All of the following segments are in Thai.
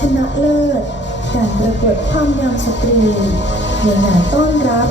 ชนะเลิศ การประกวดความงามสตรีในงานต้อนรับ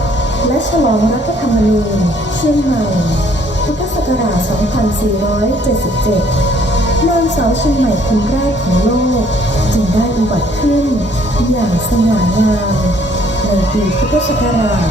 และฉลองรัฐธรรมนูญเชียงใหม่ พุทธศักราช 2477 นางสาวเชียงใหม่คนแรกของโลก จึงได้อุบัติขึ้น อย่างสง่างามในปีพุทธศักราช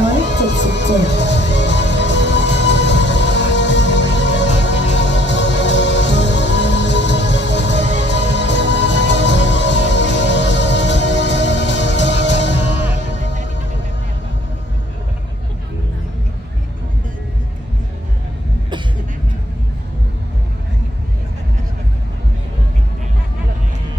2477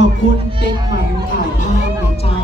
ขอบคุณติ๊กมันถ่ายภาพนะเจ้า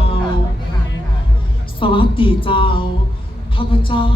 สวัสดีเจ้า ข้าพเจ้า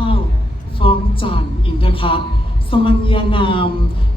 ฟองจันอินทคัตสมัญญานาม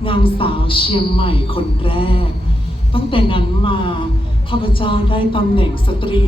นางสาวเชียงใหม่คนแรก ตั้งแต่นั้นมา ข้าพเจ้าได้ตำแหน่งสตรี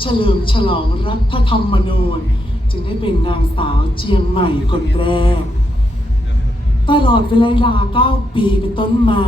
เฉลิมฉลองรัฐธรรมนูญ จึงได้เป็นนางสาวเชียงใหม่คนแรก ตลอดเวลาเก้าปีเป็นต้นมา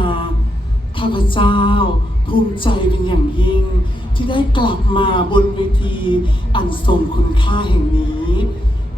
ข้าพเจ้า ภูมิใจเป็นอย่างยิ่ง ที่ได้กลับมาบนเวทีอันทรงคุณค่าแห่งนี้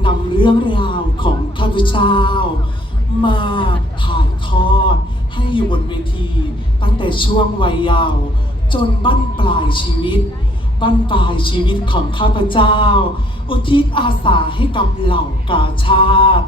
นำเรื่องราวของข้าพเจ้า มาถ่ายทอดให้อยู่บนเวที ตั้งแต่ช่วงวัยเยาว์จนบั้นปลายชีวิต บั้นปลายชีวิตของข้าพเจ้า อุทิศอาสาให้กับเหล่ากาชาติ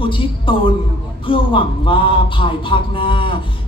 อุทิศตนเพื่อหวังว่าภายภาคหน้า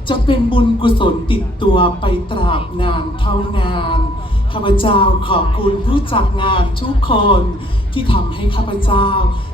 จะเป็นบุญกุศลติดตัวไปตราบนานเท่านานข้าพเจ้าขอบคุณผู้จัดงานทุกคนที่ทำให้ข้าพเจ้า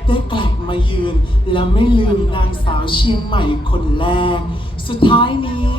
ได้กลับมายืน และไม่ลืมนางสาวเชียงใหม่คนแรก สุดท้ายนี้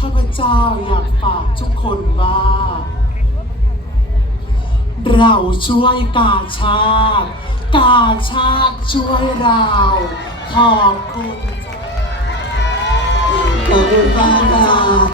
ข้าพเจ้าอยากฝากทุกคนว่า เราช่วยกาชาติ กาชาติช่วยเรา ขอบคุณ